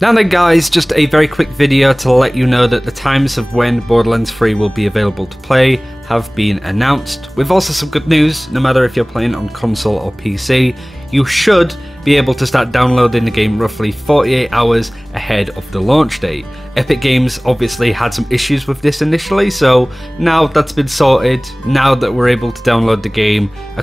Now then guys, just a very quick video to let you know that the times of when Borderlands 3 will be available to play have been announced. With also some good news, no matter if you're playing on console or PC, you should be able to start downloading the game roughly 48 hours ahead of the launch date. Epic Games obviously had some issues with this initially, so now that's been sorted, now that we're able to download the game a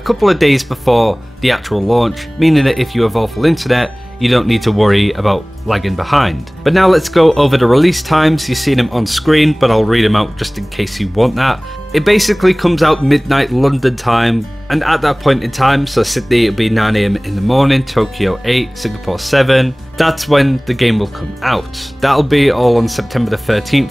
couple of days before the actual launch, meaning that if you have awful internet, you don't need to worry about lagging behind. But now let's go over the release times. You've seen them on screen, but I'll read them out just in case you want that. It basically comes out midnight London time, and at that point in time, so Sydney it'll be 9am in the morning, Tokyo 8, Singapore 7, that's when the game will come out. That'll be all on September the 13th,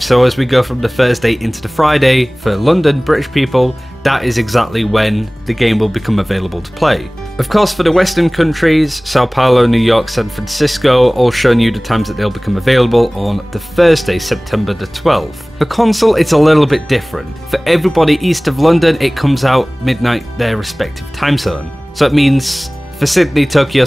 so as we go from the Thursday into the Friday, for London, British people, that is exactly when the game will become available to play. Of course, for the Western countries, Sao Paulo, New York, San Francisco, all showing you the times that they'll become available on the Thursday, September the 12th. For console, it's a little bit different. For everybody east of London, it comes out midnight their respective time zone. So it means for Sydney, Tokyo,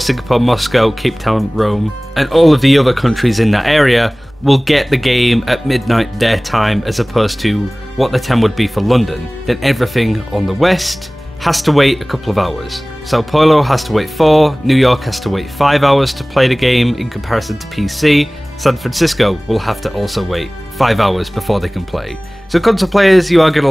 Singapore, Moscow, Cape Town, Rome, and all of the other countries in that area will get the game at midnight their time as opposed to what the time would be for London. Then everything on the west has to wait a couple of hours. Sao Paulo has to wait 4, New York has to wait 5 hours to play the game in comparison to PC, San Francisco will have to also wait 5 hours before they can play. So console players, you are going to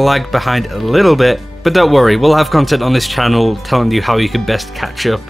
lag behind a little bit, but don't worry, we'll have content on this channel telling you how you can best catch up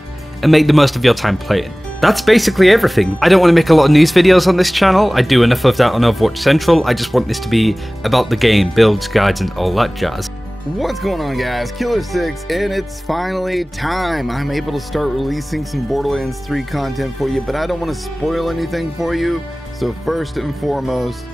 and make the most of your time playing. That's basically everything. I don't want to make a lot of news videos on this channel. I do enough of that on Overwatch Central. I just want this to be about the game, builds, guides, and all that jazz. What's going on guys? Killer 6 and it's finally time. I'm able to start releasing some Borderlands 3 content for you, but I don't want to spoil anything for you. So first and foremost,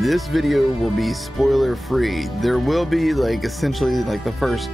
this video will be spoiler free. There will be like essentially like the first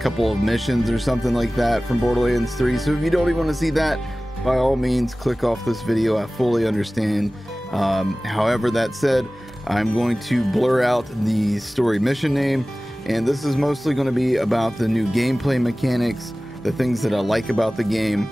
couple of missions or something like that from Borderlands 3. So if you don't even want to see that, by all means click off this video. I fully understand. Um, however, that said, I'm going to blur out the story mission name and this is mostly going to be about the new gameplay mechanics, the things that I like about the game,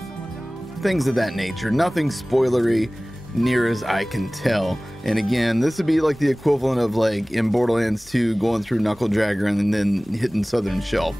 things of that nature. Nothing spoilery near as I can tell. And again, this would be like the equivalent of like in Borderlands 2 going through Knuckle Dragger and then hitting Southern Shelf.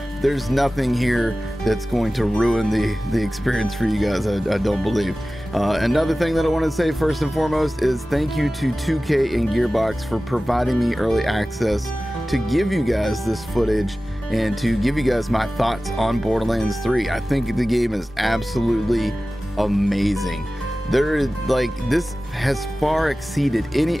There's nothing here that's going to ruin the, the experience for you guys, I, I don't believe. Uh, another thing that I want to say first and foremost is thank you to 2K and Gearbox for providing me early access to give you guys this footage and to give you guys my thoughts on Borderlands 3. I think the game is absolutely amazing. There like this has far exceeded any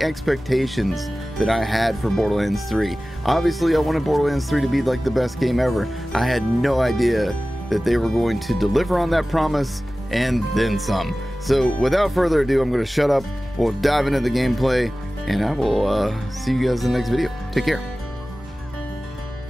expectations that I had for Borderlands 3. Obviously, I wanted Borderlands 3 to be like the best game ever. I had no idea that they were going to deliver on that promise and then some. So without further ado, I'm going to shut up. We'll dive into the gameplay and I will uh, see you guys in the next video. Take care.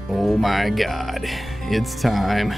Oh my god, it's time.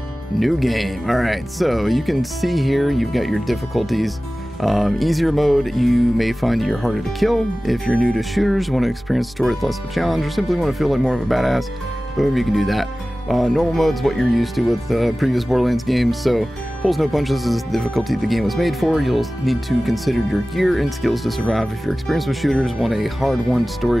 New game. All right, so you can see here you've got your difficulties. Um, easier mode, you may find you're harder to kill. If you're new to shooters, want to experience a story with less of a challenge, or simply want to feel like more of a badass, boom, you can do that. Uh, normal mode is what you're used to with uh, previous Borderlands games, so pulls no punches is the difficulty the game was made for. You'll need to consider your gear and skills to survive. If you're experienced with shooters, want a hard-won story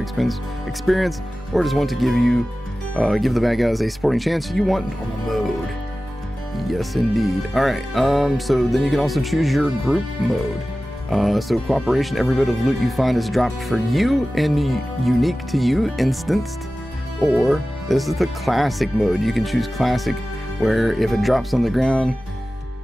experience, or just want to give you uh, give the bad guys a sporting chance, you want normal mode. Yes, indeed. All right, um, so then you can also choose your group mode. Uh, so cooperation, every bit of loot you find is dropped for you and unique to you, instanced. Or this is the classic mode. You can choose classic, where if it drops on the ground,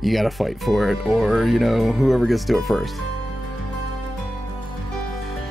you gotta fight for it, or you know, whoever gets to it first.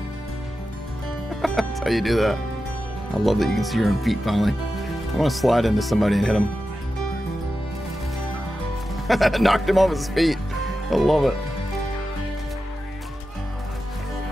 That's how you do that. I love that you can see your own feet finally. I want to slide into somebody and hit him. Knocked him off his feet. I love it.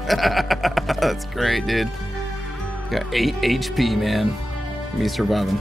That's great, dude. Got 8 HP, man. Me surviving.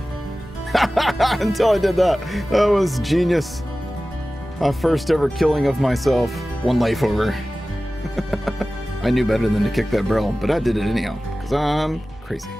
Until I did that. That was genius. My first ever killing of myself. One life over. I knew better than to kick that barrel, but I did it anyhow. Because I'm crazy.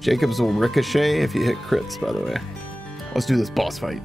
Jacobs will ricochet if you hit crits, by the way. Let's do this boss fight.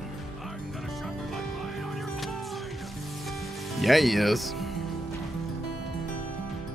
Yeah, he is.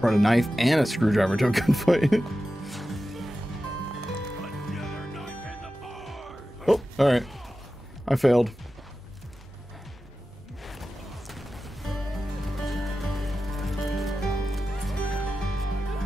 Brought a knife and a screwdriver to a gunfight. oh, alright. I failed.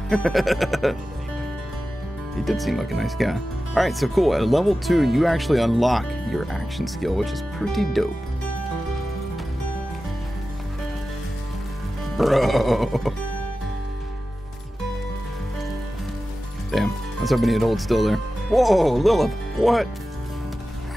he did seem like a nice guy. All right, so cool. At level two, you actually unlock your action skill, which is pretty dope. Bro. Damn. I was hoping he'd hold still there. Whoa, Lilith. What?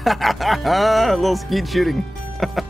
a little skeet shooting.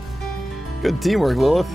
Good teamwork, Lilith.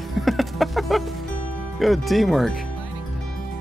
Good teamwork.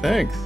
Thanks.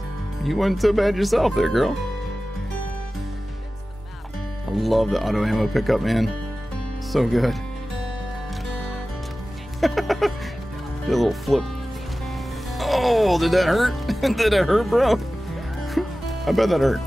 You weren't so bad yourself there, girl. I love the auto ammo pickup, man. So good. Did a little flip. Oh, did that hurt? did it hurt, bro? I bet that hurt.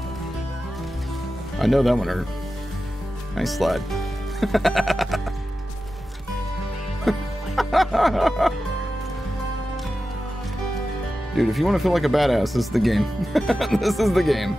I know that one hurt. Nice slide. Dude, if you want to feel like a badass, this is the game. this is the game.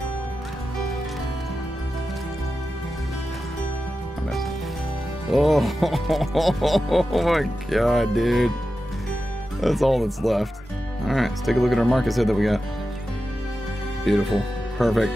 Oh, oh my god, dude. That's all that's left. Alright, let's take a look at our Marcus head that we got. Beautiful. Perfect.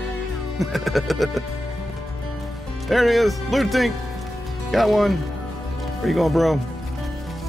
there it is! Looting! Got one! Where you going, bro?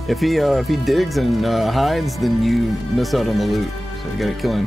If he uh, if he digs and uh, hides, then you miss out on the loot. So you gotta kill him.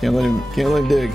Can't let him can't let him dig.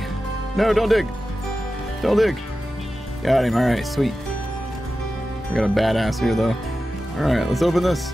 No, don't dig! Don't dig! Got him, alright, sweet. We got a badass here though. Alright, let's open this.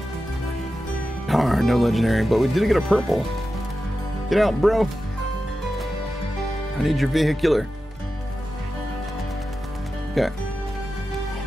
No legendary, but we did get a purple. Get out, bro. I need your vehicular. Okay.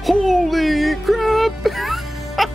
Holy crap!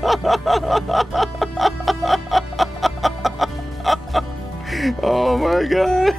oh my god!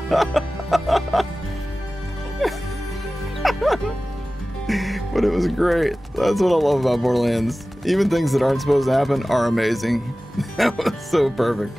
but it was great. That's what I love about Borderlands. Even things that aren't supposed to happen are amazing. that was so perfect.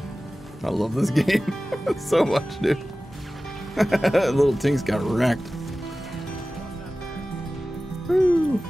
I love this game so much, dude. Little Tinks got wrecked. Woo.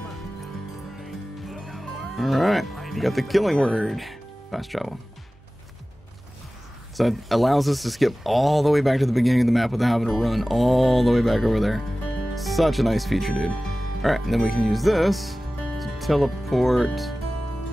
Alright, we got the killing word. Fast travel. So it allows us to skip all the way back to the beginning of the map without having to run all the way back over there. Such a nice feature, dude. Alright, and then we can use this to teleport.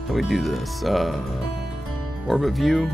We do this? Uh, orbit view.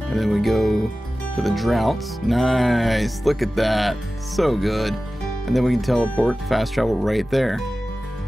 And then we go to the droughts. Nice. Look at that. So good. And then we can teleport fast travel right there.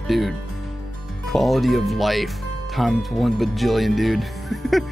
Dude, quality of life times one bajillion, dude.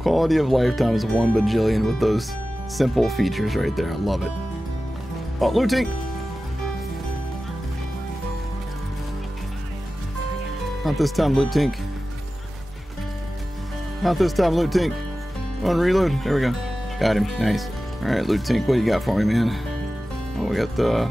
quality of life times one bajillion with those simple features right there. I love it. Oh, looting! Not this time, Loot Tink. Not this time, Loot Tink. On reload. There we go. Got him. Nice. All right, Loot Tink, what do you got for me, man? Oh, we got the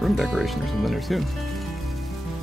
room decoration or something there too.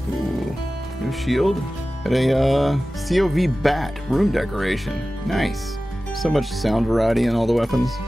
Ooh, new shield. Got a uh, COV bat room decoration. Nice. So much sound variety in all the weapons.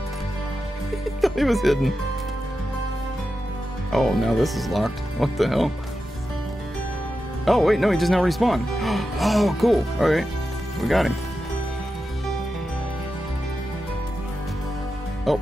thought he was hidden. Oh, now this is locked. What the hell? Oh, wait, no, he just now respawned. Oh, cool. All right, we got him. Oh.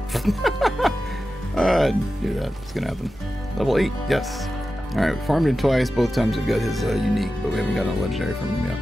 I knew that was going to happen. Level 8, yes. All right, we farmed him twice. Both times we've got his uh, unique, but we haven't got a legendary from him yet.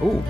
Oh.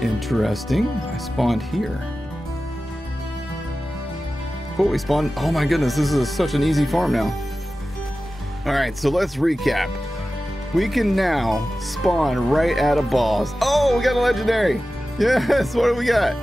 Interesting. I spawned here. Cool, we spawned. Oh my goodness, this is such an easy farm now. All right, so let's recap. We can now spawn right at a boss. Oh, we got a legendary. Yes, what do we got?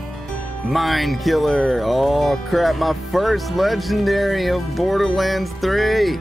Mind Killer. Oh crap, my first legendary of Borderlands 3.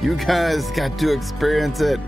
You guys got to experience it.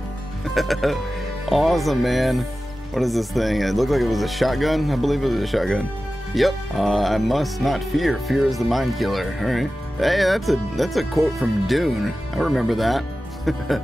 awesome, man. What is this thing? It looked like it was a shotgun. I believe it was a shotgun. Yep. Uh, I must not fear. Fear is the mind killer. All right. Hey, that's a that's a quote from Dune. I remember that.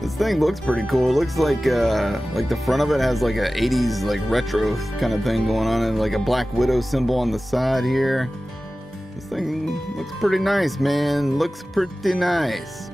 this thing looks pretty cool. It looks like uh, like the front of it has like a 80s like retro kind of thing going on, and like a Black Widow symbol on the side here. This thing looks pretty nice, man. Looks pretty nice.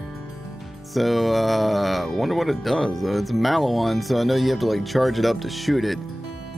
So, uh, wonder what it does. Though. It's a Maliwan, so I know you have to like charge it up to shoot it.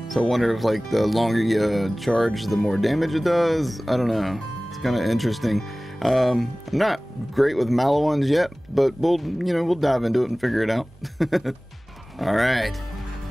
So I wonder if like the longer you charge, the more damage it does. I don't know. It's kind of interesting. Um, I'm not great with Maliwans yet, but we'll, you know, we'll dive into it and figure it out. All right,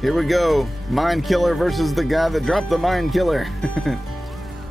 here we go. Mind Killer versus the guy that dropped the Mind Killer.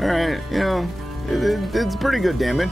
All right, you know, it, it, it's pretty good damage.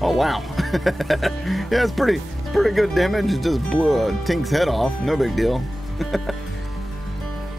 Oh wow. yeah, it's pretty, it's pretty good damage. It just blew a Tink's head off. No big deal.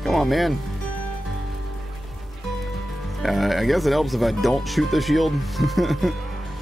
Come on, man. Uh, I guess it helps if I don't shoot the shield.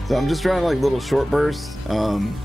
So I'm just trying like little short bursts. Um,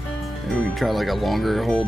maybe we can try like a longer hold.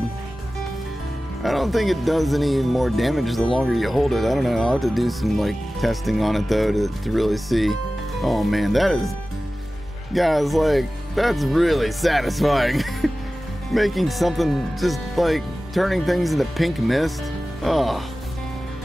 I don't think it does any more damage the longer you hold it. I don't know. I'll have to do some like testing on it though to, to really see. Oh man, that is, guys, like that's really satisfying. Making something just like turning things into pink mist. Oh,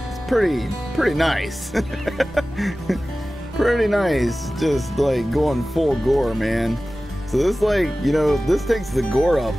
it's pretty, pretty nice. pretty nice. Just like going full gore, man. So this like, you know, this takes the gore up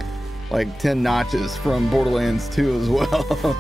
like 10 notches from Borderlands 2 as well.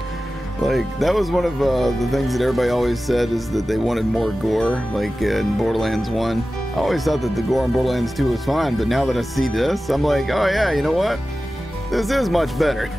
like that was one of uh, the things that everybody always said is that they wanted more gore like in Borderlands 1. I always thought that the gore in Borderlands 2 was fine, but now that I see this, I'm like, oh yeah, you know what? This is much better.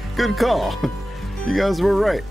Good call. You guys were right.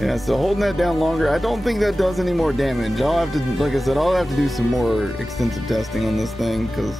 Yeah, so holding that down longer, I don't think that does any more damage. I'll have to, like I said, I'll have to do some more extensive testing on this thing because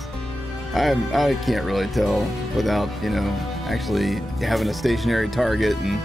I I can't really tell without you know actually having a stationary target and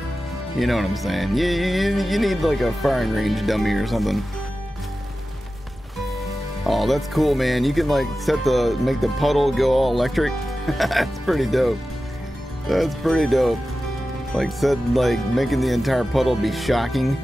you know what I'm saying. You you, you need like a firing range dummy or something. Oh, that's cool, man. You can like set the make the puddle go all electric. that's pretty dope. That's pretty dope. Like said, like making the entire puddle be shocking.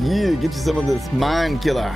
yeah, get you some of this mind killer.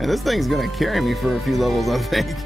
And this thing's gonna carry me for a few levels, I think.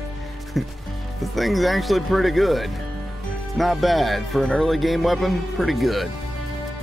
this thing's actually pretty good. It's not bad. For an early game weapon, pretty good.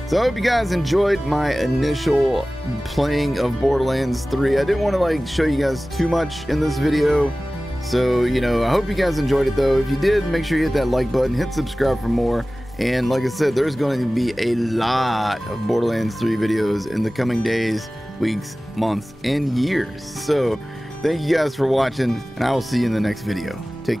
So I hope you guys enjoyed my initial playing of Borderlands 3. I didn't want to like show you guys too much in this video. So, you know, I hope you guys enjoyed it though. If you did, make sure you hit that like button, hit subscribe for more. And like I said, there's going to be a lot of Borderlands 3 videos in the coming days, weeks, months, and years. So thank you guys for watching, and I will see you in the next video. Take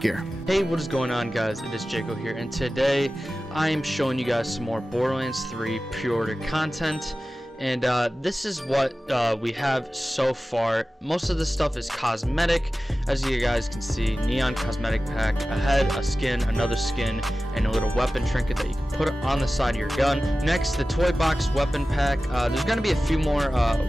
care. Hey, what is going on guys? It is Jaco here, and today I am showing you guys some more Borderlands 3 pre-order content and uh, this is what uh, we have so far. Most of this stuff is cosmetic. As you guys can see neon cosmetic pack a head a skin another skin and a little weapon trinket that you can put on the side of your gun. Next the toy box weapon pack. Uh, there's going to be a few more uh,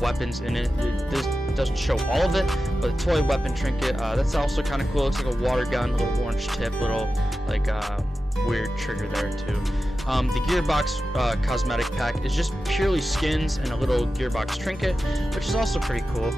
weapons in it. it this doesn't show all of it but the toy weapon trinket uh, that's also kind of cool. Looks like a water gun little orange tip little like uh, weird trigger there too um, the Gearbox uh, cosmetic pack is just purely skins and a little Gearbox trinket, which is also pretty cool.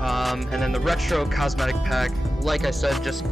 Um, and then the Retro cosmetic pack, like I said, just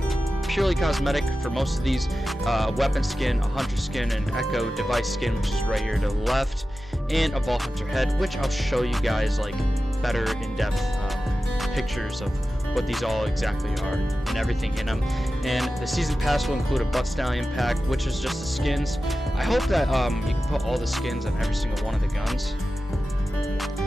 purely cosmetic for most of these. Uh, weapon skin, a hunter skin, an echo device skin, which is right here to the left, and a Vault Hunter head, which I'll show you guys like better in-depth um, pictures of what these all exactly are and everything in them. And the season pass will include a Butt Stallion pack, which is just the skins. I hope that um, you can put all the skins on every single one of the guns.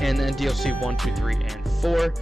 And then DLC 1, 2, 3, and 4.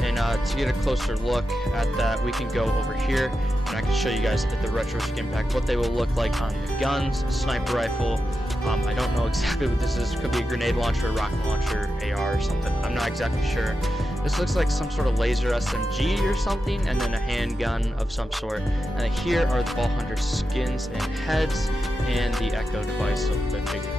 And uh, to get a closer look at that, we can go over here and I can show you guys at the retro skin pack what they will look like on the guns, sniper rifle. Um, I don't know exactly what this is. Could be a grenade launcher, rocket launcher, AR or something. I'm not exactly sure. This looks like some sort of laser SMG or something, and then a handgun of some sort. And here are the Vault Hunter skins and heads, and the Echo device a little bit bigger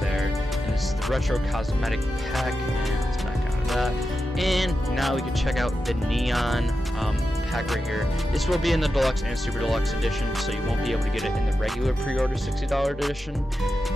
there. And this is the Retro Cosmetic Pack, and let's back out of that. And now we can check out the Neon um, pack right here. This will be in the deluxe and super deluxe edition, so you won't be able to get it in the regular pre-order $60 edition,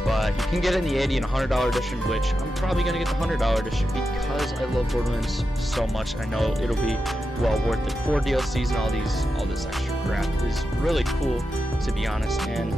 but you can get it in the 80 and $100 edition, which I'm probably gonna get the $100 edition because I love Borderlands so much. I know it'll be well worth it. Four DLCs and all these, all this extra crap is really cool, to be honest. And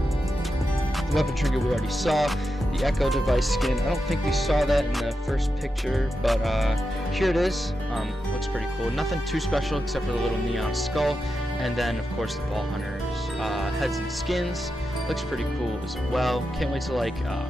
weapon trinket we already saw the Echo device skin. I don't think we saw that in the first picture, but uh, here it is. Um, looks pretty cool. Nothing too special except for the little neon skull. And then, of course, the Vault Hunters uh, heads and skins. Looks pretty cool as well. Can't wait to like uh,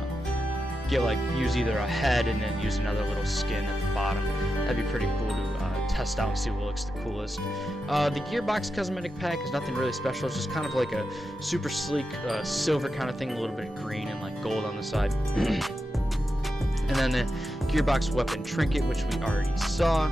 get like use either a head and then use another little skin at the bottom. That'd be pretty cool to uh, test out and see what looks the coolest. Uh, the Gearbox cosmetic pack is nothing really special. It's just kind of like a super sleek uh, silver kind of thing, a little bit of green and like gold on the side. and then the Gearbox weapon trinket, which we already saw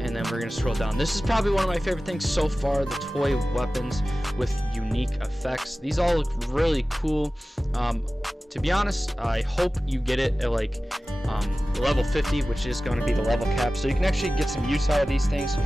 and then we're gonna scroll down. This is probably one of my favorite things so far, the toy weapons with unique effects. These all look really cool. Um, to be honest, I hope you get it at like um, level 50, which is going to be the level cap, so you can actually get some use out of these things.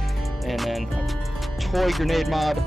And then toy grenade mod,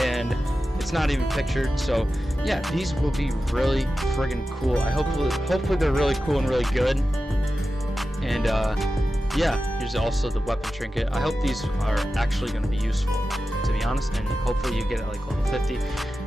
and it's not even pictured, so yeah, these will be really friggin' cool. I hopefully, hopefully they're really cool and really good. And uh, yeah, here's also the weapon trinket. I hope these are actually going to be useful, to be honest, and hopefully you get it like level 50.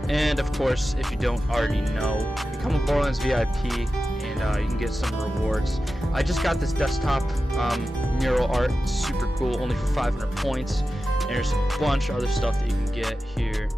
And of course, if you don't already know, become a Borderlands VIP, and uh, you can get some rewards. I just got this desktop um, mural art, super cool, only for 500 points. And there's a bunch of other stuff that you can get here,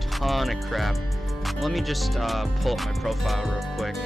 ton of crap. Let me just uh, pull up my profile real quick,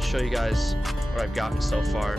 show you guys what I've gotten so far.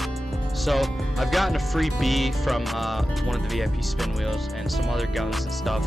So I've gotten a free B from uh, one of the VIP spin wheels and some other guns and stuff.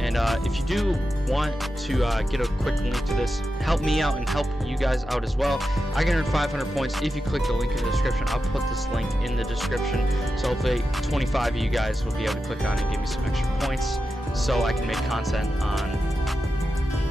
And uh, if you do want to uh, get a quick link to this, help me out and help you guys out as well. I can earn 500 points if you click the link in the description. I'll put this link in the description. So hopefully 25 of you guys will be able to click on it and give me some extra points so I can make content on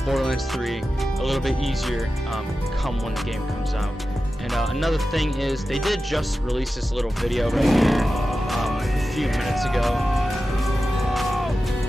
Borderlands 3 a little bit easier um, come when the game comes out. And uh, another thing is, they did just release this little video right here um, a few minutes ago.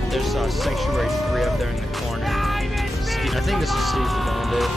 There's uh, Sanctuary 3 up there in the corner. I think this is Steve it.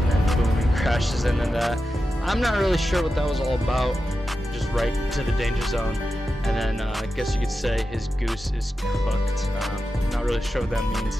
And then boom, he crashes into that. I'm not really sure what that was all about. Just right to the danger zone. And then uh, I guess you could say his goose is cooked. Um, not really sure what that means.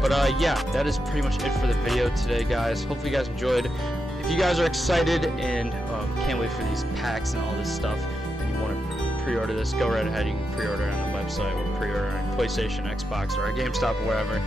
But uh, yeah, that is pretty much it for the video today, guys. Hopefully you guys enjoyed if you guys are excited and um, can't wait for these packs and all this stuff, and you want to pre-order this, go right ahead. You can pre-order on the website or pre-order on PlayStation, Xbox, or GameStop or wherever.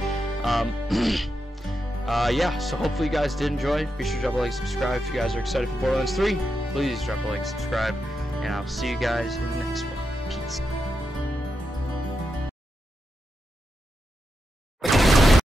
Um, uh, yeah, so hopefully you guys did enjoy. Be sure to drop a like, subscribe. If you guys are excited for Borderlands 3, please drop a like, subscribe, and I'll see you guys in the next one. Peace.